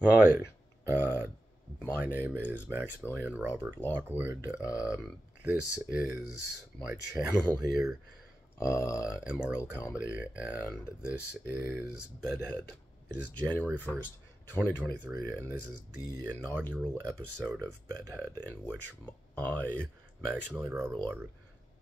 Hi, uh, my name is Maximilian Robert Lockwood. Um, this is my channel here, uh, MRL Comedy, and this is Bedhead. It is January 1st, 2023, and this is the inaugural episode of Bedhead, in which I, Maximilian Robert Lockwood,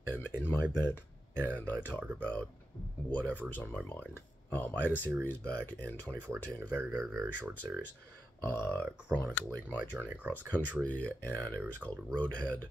am in my bed and I talk about whatever's on my mind. Um, I had a series back in 2014, a very, very, very short series, uh, chronicling my journey across country, and it was called Roadhead,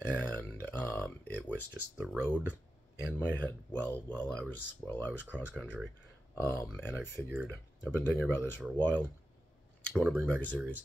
and um, it was just the road and my head while while I was while I was cross country, um, and I figured I've been thinking about this for a while. I want to bring back a series,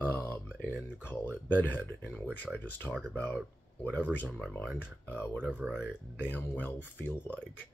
um, and call it Bedhead, in which I just talk about whatever's on my mind, uh, whatever I damn well feel like.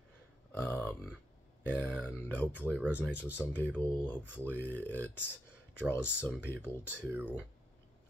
Um, and hopefully it resonates with some people. Hopefully it draws some people to,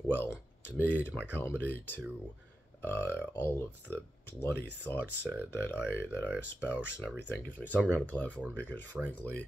well, to me, to my comedy, to uh, all of the bloody thoughts that I that I espouse and everything gives me some kind of platform because, frankly,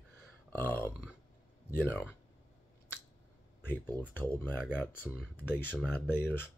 um, you know, people have told me I got some decent ideas,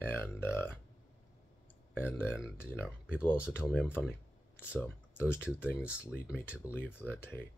and uh, and and you know people also tell me I'm funny. So those two things lead me to believe that hey,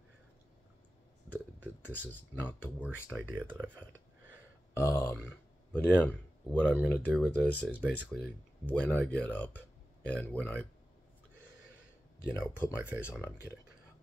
th- th- this is not the worst idea that I've had. Um, but yeah, what I'm gonna do with this is basically when I get up and when I, you know, put my face on. I'm kidding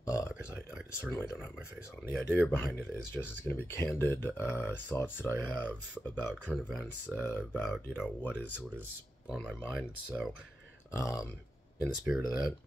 because uh, I, I, certainly don't have my face on. The idea behind it is just it's going to be candid uh, thoughts that I have about current events, uh, about you know what is what is on my mind. So, um, in the spirit of that,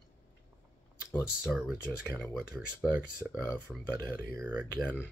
let's start with just kind of what to expect uh, from bedhead here. Again,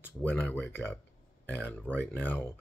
it's when I wake up, and right now,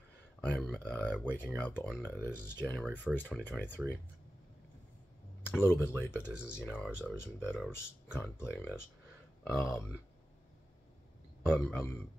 I'm uh, waking up on this is January first, twenty twenty three. A little bit late, but this is you know I was I was in bed, I was contemplating this. Um, I'm I'm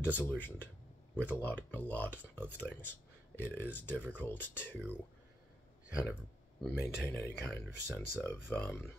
disillusioned with a lot a lot of things. It is difficult to kind of maintain any kind of sense of, um,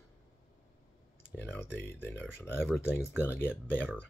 you know, the, the notion that everything's gonna get better.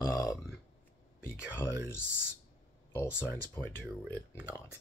Um, because all signs point to it not.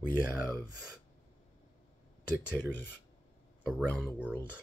We have dictators around the world,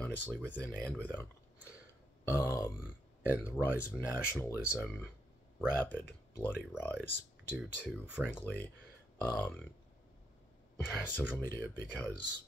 honestly, within and without. Um, and the rise of nationalism, rapid, bloody rise, due to, frankly, um, social media because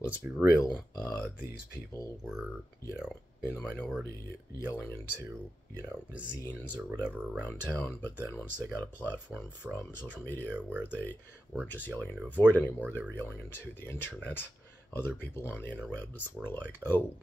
let's be real, uh, these people were, you know, in the minority yelling into, you know, zines or whatever around town, but then once they got a platform from social media where they weren't just yelling into a void anymore, they were yelling into the internet. Other people on the interwebs were like, "Oh,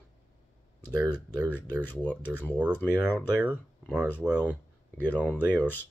there's there's there's what there's more of me out there. Might as well get on this."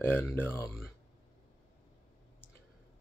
And um,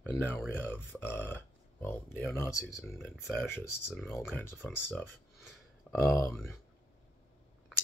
and now we have, uh, well, neo Nazis and, and, fascists and all kinds of fun stuff. Um,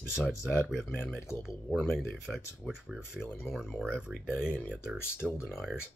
besides that, we have man made global warming, the effects of which we are feeling more and more every day, and yet there are still deniers.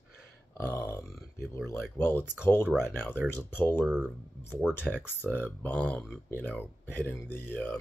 Um, people are like, well, it's cold right now. There's a polar vortex uh, bomb, you know, hitting the uh,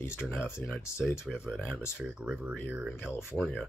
eastern half of the United States. We have an atmospheric river here in California.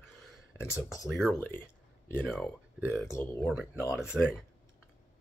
And so clearly, you know, uh, global warming, not a thing.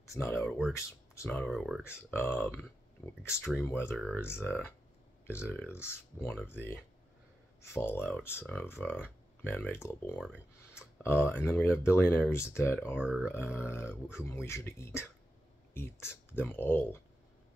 It's not how it works. It's not how it works. Um, extreme weather is, uh, is, is one of the fallouts of uh, man-made global warming. Uh, and then we have billionaires that are uh, whom we should eat, eat them all,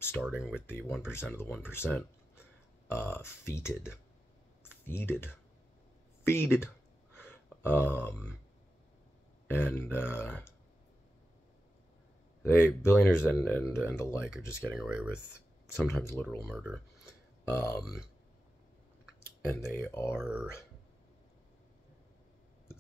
starting with the one percent of the one percent. Uh, feated, feeded, feeded. Um, and uh, they billionaires and, and and the like are just getting away with sometimes literal murder, um, and they are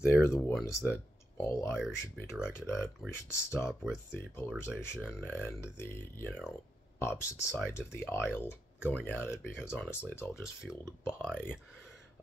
they're the ones that all ire should be directed at. We should stop with the polarization and the you know opposite sides of the aisle going at it because honestly, it's all just fueled by.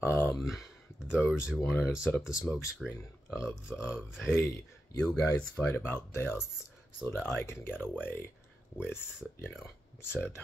Um, those who want to set up the smokescreen of of hey, you guys fight about this so that I can get away with you know said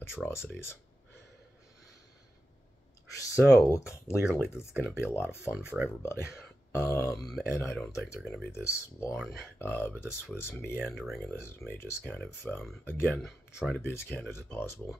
atrocities. So, clearly, this is going to be a lot of fun for everybody. Um, and I don't think they're going to be this long, uh, but this was meandering, and this is me just kind of, um, again, trying to be as candid as possible.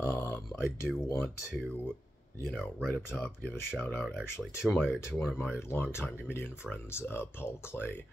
Um, I do want to, you know, right up top, give a shout out actually to my to one of my longtime comedian friends, uh, Paul Clay,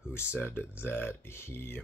who said that he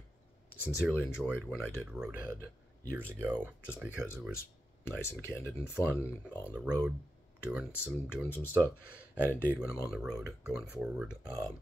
sincerely enjoyed when I did Roadhead years ago, just because it was nice and candid and fun on the road, doing some doing some stuff. And indeed, when I'm on the road going forward, um,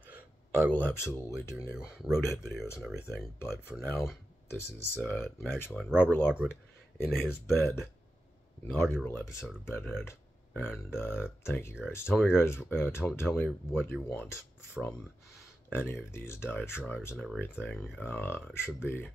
I will absolutely do new Roadhead videos and everything. But for now, this is uh, and Robert Lockwood in his bed, inaugural episode of Bedhead. And uh, thank you guys. Tell me, guys, uh, tell tell me what you want from any of these diatribes and everything. Uh, should be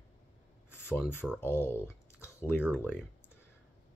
fun for all, clearly.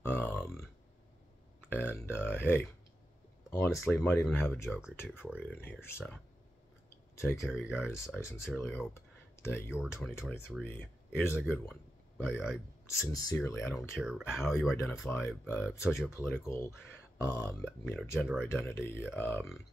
Um, and uh, hey, honestly, might even have a joke or two for you in here. So take care, you guys. I sincerely hope that your 2023 is a good one. I, I sincerely, I don't care how you identify, uh, socio-political, um, you know, gender identity, um,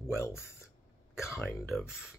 wealth, kind of.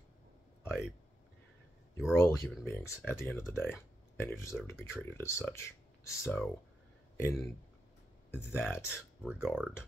I, you are all human beings at the end of the day, and you deserve to be treated as such. So, in that regard,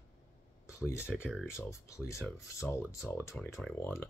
please take care of yourself. Please have solid, solid 2021.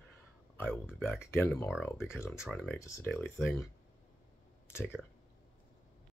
I will be back again tomorrow because I'm trying to make this a daily thing. Take care.